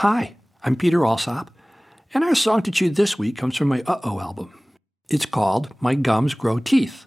Hi, I'm Peter Alsop, and our song to chew this week comes from my Uh Oh album. It's called My Gums Grow Teeth.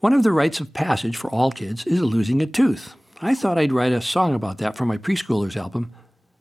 One of the rites of passage for all kids is losing a tooth. I thought I'd write a song about that for my preschoolers album,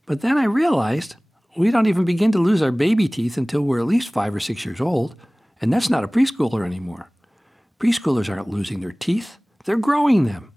but then I realized we don't even begin to lose our baby teeth until we're at least five or six years old, and that's not a preschooler anymore. Preschoolers aren't losing their teeth, they're growing them.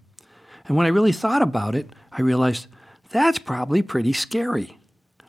And when I really thought about it, I realized that's probably pretty scary.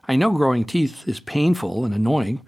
I know growing teeth is painful and annoying,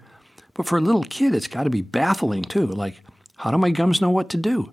but for a little kid, it's got to be baffling too. Like, how do my gums know what to do?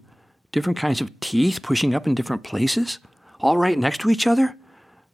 Different kinds of teeth pushing up in different places, all right next to each other?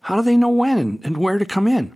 How do they know when and, where to come in?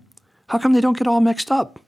How come they don't get all mixed up?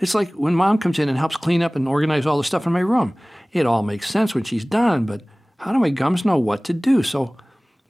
It's like when mom comes in and helps clean up and organize all the stuff in my room. It all makes sense when she's done, but how do my gums know what to do? So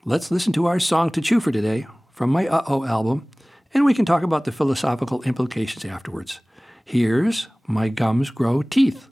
let's listen to our song to chew for today from my Uh Oh album and we can talk about the philosophical implications afterwards. Here's My Gums Grow Teeth.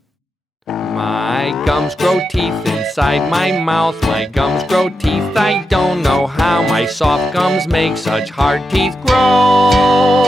My gums grow teeth inside my mouth. My gums grow teeth. I don't know how my soft gums make such hard teeth grow.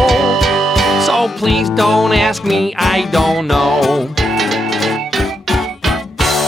So please don't ask me, I don't know.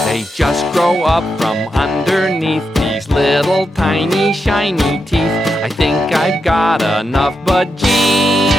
They just grow up from underneath these little tiny shiny teeth. I think I've got enough, but gee,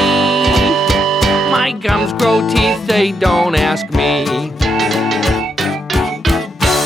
my gums grow teeth, they don't ask me.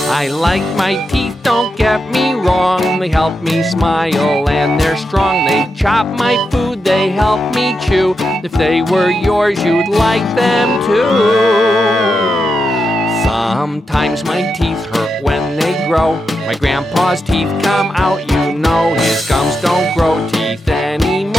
I like my teeth, don't get me wrong. They help me smile and they're strong. They chop my food, they help me chew. If they were yours, you'd like them too. Sometimes my teeth hurt when they grow. My grandpa's teeth come out, you know. His gums don't grow teeth anymore.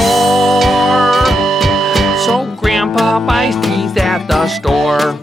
So grandpa buys teeth at the store.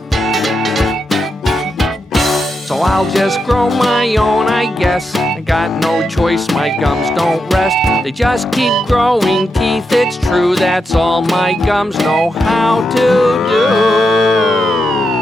So I'll just grow my own, I guess. I got no choice, my gums don't rest. They just keep growing teeth, it's true. That's all my gums know how to do.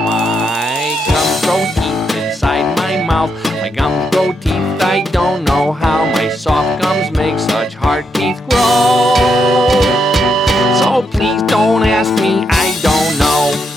My gums grow teeth. I don't know how my soft gums make such hard teeth grow. So please don't ask me, I don't know.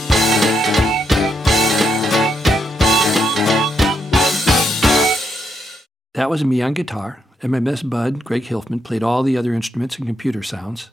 That was me on guitar, and my best bud, Greg Hilfman, played all the other instruments and computer sounds.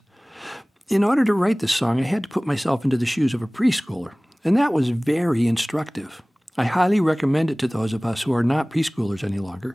In order to write this song, I had to put myself into the shoes of a preschooler, and that was very instructive. I highly recommend it to those of us who are not preschoolers any longer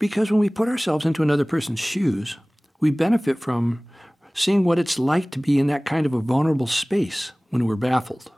because when we put ourselves into another person's shoes, we benefit from seeing what it's like to be in that kind of a vulnerable space when we're baffled.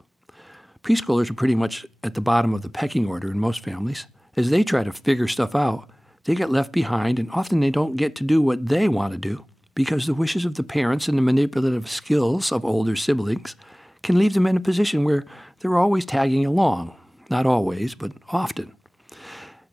Preschoolers are pretty much at the bottom of the pecking order in most families. As they try to figure stuff out, they get left behind and often they don't get to do what they want to do because the wishes of the parents and the manipulative skills of older siblings can leave them in a position where they're always tagging along not always, but often.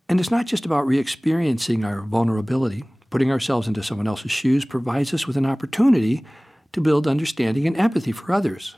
And it's not just about re experiencing our vulnerability. Putting ourselves into someone else's shoes provides us with an opportunity to build understanding and empathy for others.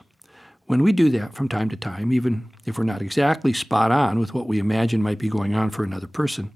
When we do that from time to time, even if we're not exactly spot on with what we imagine might be going on for another person,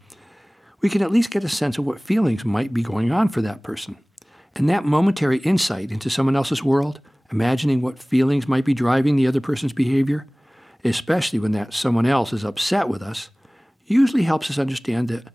we can at least get a sense of what feelings might be going on for that person. And that momentary insight into someone else's world, imagining what feelings might be driving the other person's behavior, especially when that someone else is upset with us, usually helps us understand that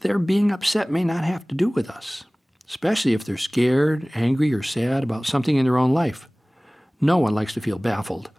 their being upset may not have to do with us, especially if they're scared, angry, or sad about something in their own life. No one likes to feel baffled.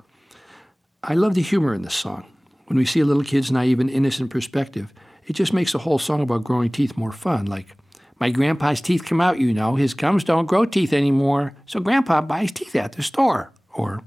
I love the humor in this song. When we see a little kid's naive and innocent perspective, it just makes the whole song about growing teeth more fun. Like, my grandpa's teeth come out, you know. His gums don't grow teeth anymore, so grandpa buys teeth at the store. Or,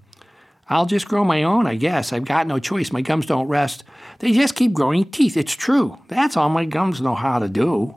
I'll just grow my own, I guess. I've got no choice. My gums don't rest. They just keep growing teeth. It's true. That's all my gums know how to do.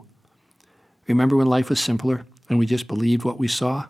Remember when life was simpler and we just believed what we saw?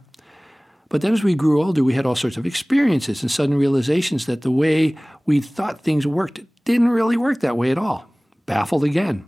But then as we grew older, we had all sorts of experiences and sudden realizations that the way we thought things worked didn't really work that way at all. Baffled again.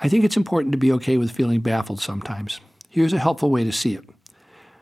I think it's important to be okay with feeling baffled sometimes. Here's a helpful way to see it.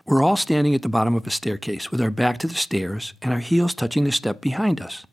We're all standing at the bottom of a staircase with our back to the stairs and our heels touching the step behind us.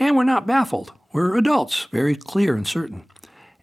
And we're not baffled. We're adults, very clear and certain.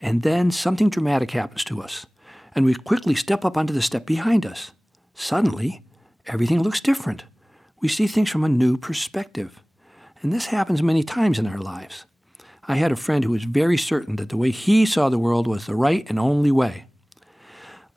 And then something dramatic happens to us, and we quickly step up onto the step behind us. Suddenly, everything looks different. we see things from a new perspective. And this happens many times in our lives. I had a friend who was very certain that the way he saw the world was the right and only way.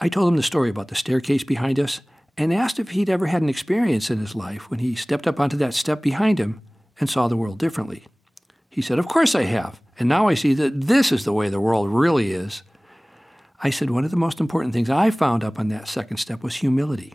I told him the story about the staircase behind us and asked if he'd ever had an experience in his life when he stepped up onto that step behind him and saw the world differently. He said, Of course I have. And now I see that this is the way the world really is. I said, One of the most important things I found up on that second step was humility.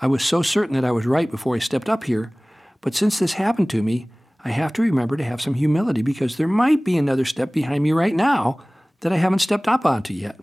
I was so certain that I was right before I stepped up here, but since this happened to me, I have to remember to have some humility because there might be another step behind me right now that I haven't stepped up onto yet.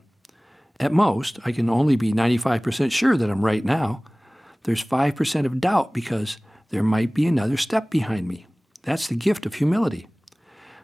At most, I can only be 95% sure that I'm right now. There's 5% of doubt because there might be another step behind me. That's the gift of humility.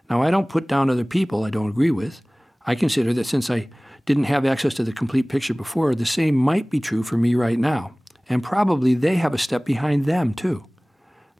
Now, I don't put down other people I don't agree with. I consider that since I didn't have access to the complete picture before, the same might be true for me right now. And probably they have a step behind them, too.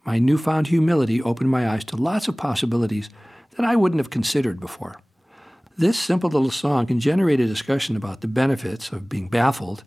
My newfound humility opened my eyes to lots of possibilities that I wouldn't have considered before. This simple little song can generate a discussion about the benefits of being baffled,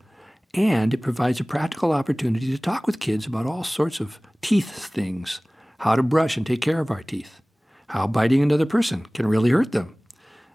and it provides a practical opportunity to talk with kids about all sorts of teeth things how to brush and take care of our teeth, how biting another person can really hurt them.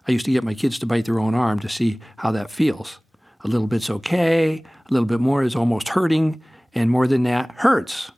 I used to get my kids to bite their own arm to see how that feels. A little bit's okay, a little bit more is almost hurting, and more than that hurts.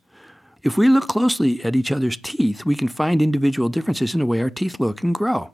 If we look closely at each other's teeth, we can find individual differences in the way our teeth look and grow.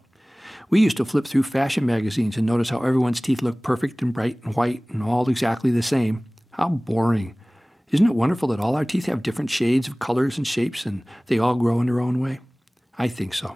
We used to flip through fashion magazines and notice how everyone's teeth looked perfect and bright and white and all exactly the same. How boring. Isn't it wonderful that all our teeth have different shades of colors and shapes and they all grow in their own way? I think so.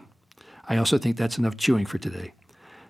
I also think that's enough chewing for today.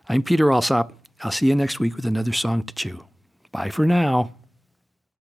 I'm Peter Alsop. I'll see you next week with another song to chew. Bye for now.